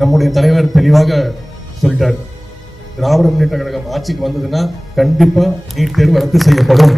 நம்முடைய தலைவர் தெளிவாக சொல்லிட்டார். திராவிட முன்னேற்ற கழகம் ஆட்சிக்கு வந்ததுன்னா கண்டிப்பா நீட் தேர்வு ரத்து செய்யப்படும்.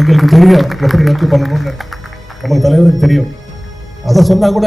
எங்களுக்கு தெரியும் எப்படி ரத்து பண்ணணும்னு. நமக்கு தலைவருக்கு தெரியும். அதை சொன்னா கூட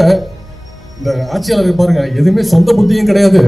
இந்த ஆட்சியாளர் பாருங்க எதுவுமே சொந்த புத்தியும் கிடையாது.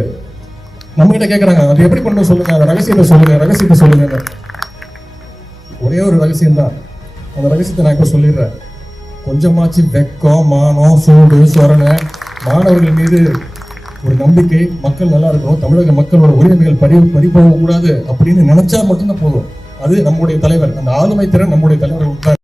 நம்ம கிட்ட கேட்கறாங்க அது எப்படி பண்ண சொல்லுங்க? அந்த ரகசியத்தை சொல்லுங்க ரகசியத்தை சொல்லுங்க ஒரே ஒரு ரகசியம் தான். அந்த ரகசியத்தை நான் இப்ப சொல்லிடுறேன். கொஞ்சமாச்சு வெக்கம் மானம் சூடு சொரணை மாணவர்கள் மீது ஒரு நம்பிக்கை மக்கள் நல்லா இருக்கணும் தமிழக மக்களோட உரிமைகள் பறி பறிபோக கூடாது அப்படின்னு நினைச்சா மட்டும்தான் போதும். அது நம்முடைய தலைவர் அந்த ஆளுமை திறன் நம்முடைய தலைவர் உட்கார்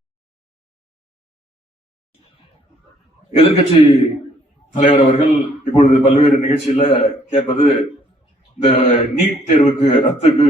எதிர்கட்சி தலைவர் அவர்கள் இப்பொழுது பல்வேறு நிகழ்ச்சியில கேட்பது இந்த நீட் தேர்வுக்கு ரத்துக்கு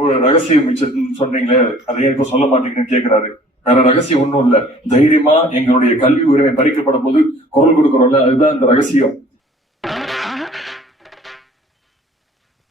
ஒரு ரகசியம் வச்சிருக்குன்னு சொன்னீங்களே அதை ஏன் இப்ப சொல்ல மாட்டீங்கன்னு கேட்கிறாரு வேற ரகசியம் ஒண்ணும் இல்ல. தைரியமா எங்களுடைய கல்வி உரிமை பறிக்கப்படும் போது குரல் கொடுக்கறோம்ல அதுதான் இந்த ரகசியம்.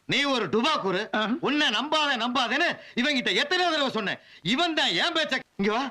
நீ ஒரு டுபாக்கூரு உன்னை நம்பாத நம்பாதேன்னு இவங்கிட்ட எத்தனை தடவை சொன்னேன். இவன் தான் ஏன் பேச்ச இங்க வா.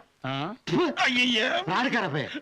ஐயா நாடுக்கார பையன்.